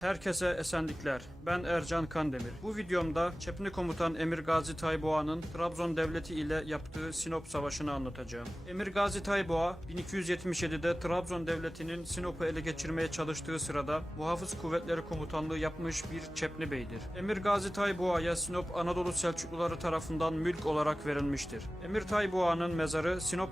Herkese esenlikler. Ben Ercan Kandemir. Bu videomda Çepni Komutan Emir Gazi Tayboğa'nın Trabzon Devleti ile yaptığı Sinop Savaşı'nı anlatacağım. Emir Gazi Tayboğa 1277'de Trabzon Devleti'nin Sinop'u ele geçirmeye çalıştığı sırada Muhafız Kuvvetleri Komutanlığı yapmış bir Çepni Bey'dir. Emir Gazi Tayboğa'ya Sinop Anadolu Selçukluları tarafından mülk olarak verilmiştir. Emir Tayboğa'nın mezarı Sinop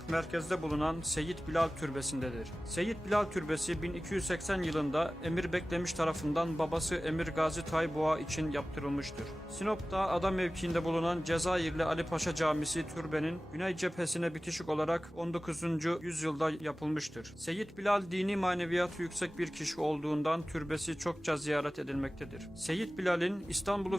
merkezde bulunan Seyit Bilal Türbesi'ndedir. Seyit Bilal Türbesi 1280 yılında Emir Beklemiş tarafından babası Emir Gazi Tayboğa için yaptırılmıştır. Sinop'ta ada mevkiinde bulunan Cezayirli Ali Paşa Camisi türbenin güney cephesine bitişik olarak 19. yüzyılda yapılmıştır. Seyit Bilal dini maneviyatı yüksek bir kişi olduğundan türbesi çokça ziyaret edilmektedir. Seyit Bilal'in İstanbul'u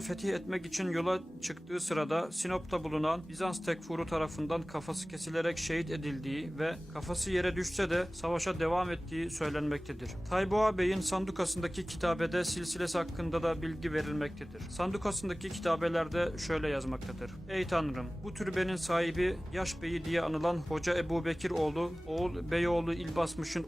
fetih etmek için yola çıktığı sırada Sinop'ta bulunan Bizans tekfuru tarafından kafası kesilerek şehit edildiği ve kafası yere düşse de savaşa devam ettiği söylenmektedir. Tayboğa Bey'in sandukasındaki kitabede silsilesi hakkında da bilgi verilmektedir. Sandukasındaki kitabelerde şöyle yazmaktadır. Ey Tanrım! Bu türbenin sahibi Yaş Bey'i diye anılan Hoca Ebu Bekir oğlu, oğul Beyoğlu İlbasmış'ın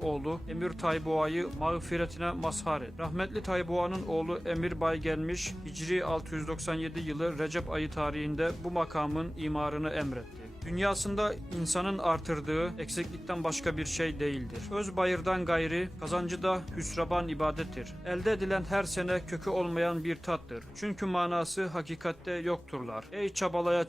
oğlu Emir Tayboğa'yı mağfiretine mazhar et. Rahmetli Tayboğa'nın oğlu Emir Bay gelmiş Hicri 697 yılı Recep ayı tarihinde bu makamın imarını emretti. Dünyasında insanın artırdığı eksiklikten başka bir şey değildir. Öz bayırdan gayri, kazancı da hüsraban ibadettir. Elde edilen her sene kökü olmayan bir tattır. Çünkü manası hakikatte yokturlar. Ey çabalaya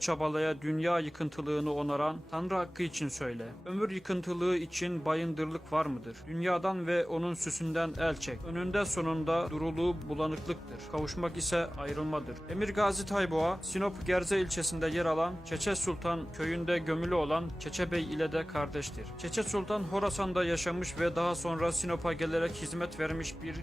çabalaya dünya yıkıntılığını onaran, Tanrı hakkı için söyle. Ömür yıkıntılığı için bayındırlık var mıdır? Dünyadan ve onun süsünden el çek. Önünde sonunda duruluğu bulanıklıktır. Kavuşmak ise ayrılmadır. Emir Gazi Tayboğa, Sinop Gerze ilçesinde yer alan Çeçe Sultan köyünde gömülü olan Çeçe Bey ile de kardeştir. Çeçe Sultan Horasan'da yaşamış ve daha sonra Sinop'a gelerek hizmet vermiş bir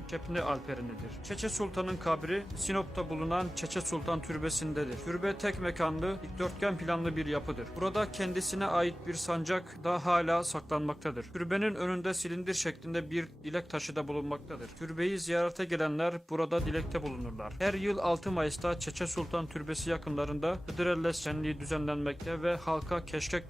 Çepni Alperinidir. Çeçe Sultan'ın kabri Sinop'ta bulunan Çeçe Sultan Türbesi'ndedir. Türbe tek mekanlı, dikdörtgen planlı bir yapıdır. Burada kendisine ait bir sancak da hala saklanmaktadır. Türbenin önünde silindir şeklinde bir dilek taşı da bulunmaktadır. Türbeyi ziyarete gelenler burada dilekte bulunurlar. Her yıl 6 Mayıs'ta Çeçe Sultan Türbesi yakınlarında Hıdrellez şenliği düzenlenmekte ve halka keşkek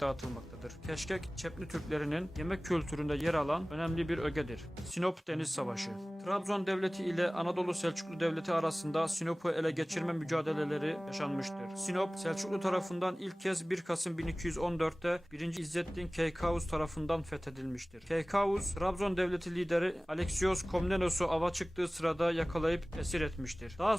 dağıtılmaktadır. Keşkek, Çepni Türklerinin yemek kültüründe yer alan önemli bir ögedir. Sinop Deniz Savaşı Trabzon Devleti ile Anadolu Selçuklu Devleti arasında Sinop'u ele geçirme mücadeleleri yaşanmıştır. Sinop, Selçuklu tarafından ilk kez 1 Kasım 1214'te 1. İzzettin Keykaus tarafından fethedilmiştir. Keykaus, Trabzon Devleti lideri Alexios Komnenos'u ava çıktığı sırada yakalayıp esir etmiştir. Daha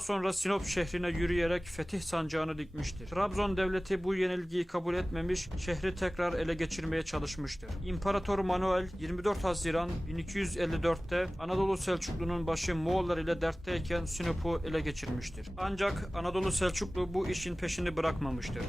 sonra Sinop şehrine yürüyerek fetih sancağını dikmiştir. Trabzon Devleti bu yenilgiyi kabul etmemiş, şehri tekrar ele geçirmeye çalışmıştır. İmparator Manuel 24 Haziran 1254'te Anadolu Selçuklu'nun başı Moğollar ile dertteyken Sinop'u ele geçirmiştir. Ancak Anadolu Selçuklu bu işin peşini bırakmamıştır.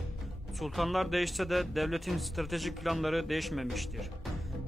Sultanlar değişse de devletin stratejik planları değişmemiştir.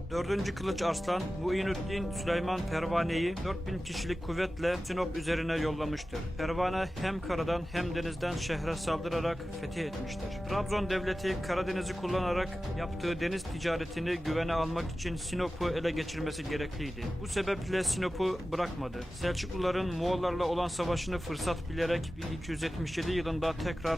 4. Kılıç Arslan, Muinuddin Süleyman Pervane'yi 4000 kişilik kuvvetle Sinop üzerine yollamıştır. Pervane hem karadan hem denizden şehre saldırarak fetih etmiştir. Trabzon devleti Karadeniz'i kullanarak yaptığı deniz ticaretini güvene almak için Sinop'u ele geçirmesi gerekliydi. Bu sebeple Sinop'u bırakmadı. Selçukluların Moğollarla olan savaşını fırsat bilerek 1277 yılında tekrar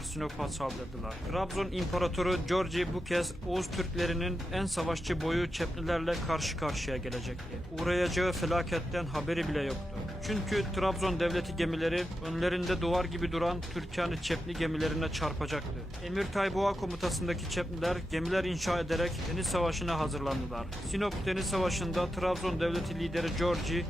Sinop'a saldırdılar. Trabzon İmparatoru Georgi bu kez Oğuz Türklerinin en savaşçı boyu Çeplilerle karşı karşıya gelecekti. Uğrayacağı felaketten haberi bile yoktu. Çünkü Trabzon devleti gemileri önlerinde duvar gibi duran Türkani Çepni gemilerine çarpacaktı. Emir Tayboğa komutasındaki Çepliler gemiler inşa ederek deniz savaşına hazırlandılar. Sinop Deniz Savaşı'nda Trabzon devleti lideri Georgi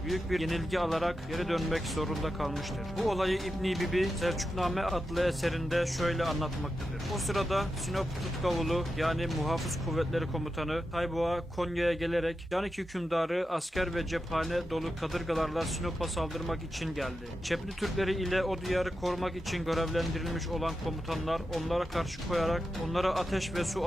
büyük bir yenilgi alarak geri dönmek zorunda kalmıştır. Bu olayı İbni Bibi Selçukname adlı eserinde şöyle anlatmaktadır. O sırada Sinop Tutkavulu yani Muhafız Kuvvetleri Komutanı Tayboğa Konya'ya gelerek Canik hükümdarı asker ve cephane dolu kadırgalarla Sinop'a saldırmak için geldi. Çepni Türkleri ile o diyarı korumak için görevlendirilmiş olan komutanlar onlara karşı koyarak onları ateş ve su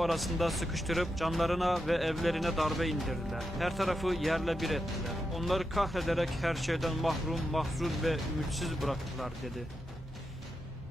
arasında sıkıştırıp canlarına ve evlerine darbe indirdiler. Her tarafı yerle bir ettiler. Onları kahrederek her şeyden mahrum, mahzun ve ümitsiz bıraktılar dedi.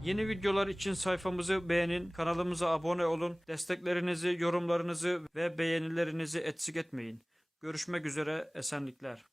Yeni videolar için sayfamızı beğenin, kanalımıza abone olun, desteklerinizi, yorumlarınızı ve beğenilerinizi eksik etmeyin. Görüşmek üzere, esenlikler.